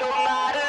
Don't matter